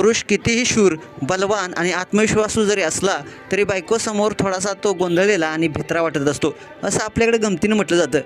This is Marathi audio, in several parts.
पुरुष कितीही शूर बलवान आणि आत्मविश्वासू जरी असला तरी बायकोसमोर थोडासा तो गोंधळलेला आणि भित्रा वाटत असतो असं आपल्याकडे गमतीनं म्हटलं जातं.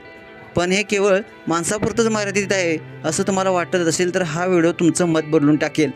पण हे केवळ माणसापुरतंच मर्यादित आहे असं तुम्हाला वाटत असेल तर हा व्हिडिओ तुमचं मत बदलून टाकेल.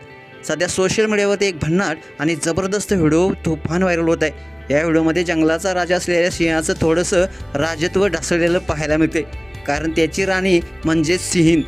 सध्या सोशल मीडियावरती एक भन्नाट आणि जबरदस्त व्हिडिओ तुफान व्हायरल होत आहे. या व्हिडिओमध्ये जंगलाचा राजा असलेल्या सिंहाचं थोडंसं राजत्व ढासळलेलं पाहायला मिळते कारण त्याची राणी म्हणजेच सिंह.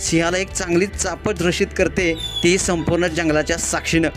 सिंहाला एक चांगली चापट रशीद करते ती संपूर्ण जंगलाच्या साक्षीनं.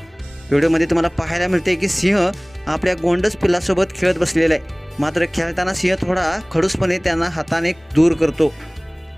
व्हिडिओमध्ये तुम्हाला पाहायला मिळते की सिंह आपल्या गोंडस पिल्लासोबत खेळत बसलेला आहे. मात्र खेळताना सिंह थोडा खडूसपणे त्यांना हाताने दूर करतो.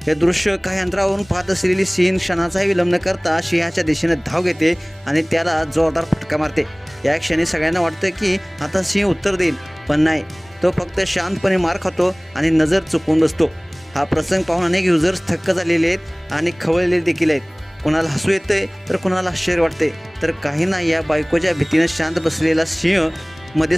हे दृश्य काही अंतरावरून पाहत असलेली सिंह क्षणाचाही विलंब न करता सिंहाच्या दिशेने धाव घेते आणि त्याला जोरदार फटका मारते. या क्षणी सगळ्यांना वाटतं की आता सिंह उत्तर देईल पण नाही. तो फक्त शांतपणे मार खातो आणि नजर चुकवून बसतो. हा प्रसंग पाहून अनेक युजर्स थक्क झालेले आहेत आणि खवळलेले देखील आहेत. कोणाला हसू येते तर कोणाला आश्चर्य वाटते तर काहींना या बायकोच्या भीतीनं शांत बसलेला सिंहमध्ये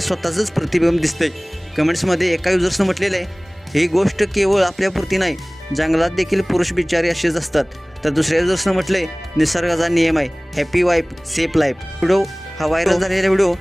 स्वतःचंच प्रतिबिंब दिसतंय. कमेंट्समध्ये एका युजर्सनं म्हटलेलं आहे ही गोष्ट केवळ आपल्यापुरती नाही जंगलात देखील पुरुष बिचारे असेच असतात. तर दुसऱ्या युजर्सनं म्हटलंय निसर्गाचा नियम आहे happy wife safe life video हा व्हायरल झालेला व्हिडिओ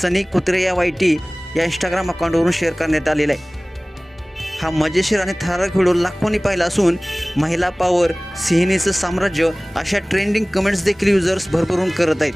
सनी कुत्रे या वाईटी या इंस्टाग्राम अकाउंटवरून शेअर करण्यात आलेला आहे. हा मजेशीर आणि थरारक व्हिडिओ लाखोंनी पाहिला असून महिला पॉवर सिंहिणीचं साम्राज्य अशा ट्रेंडिंग कमेंट्स देखील युजर्स भरभरून करत आहेत.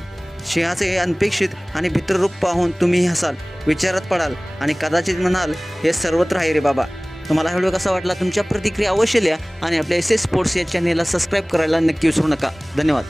सिंहाचे हे अनपेक्षित आणि भित्ररूप पाहून तुम्ही हसाल विचारात पडाल आणि कदाचित म्हणाल हे सर्वत्र आहे रे बाबा. तुम्हाला व्हिडिओ कसा वाटला? तुमच्या प्रतिक्रिया अवश्य लिहा आणि आपल्या एस एस स्पोर्ट्स या चॅनेलला सबस्क्राईब करायला नक्की विसरू नका. धन्यवाद.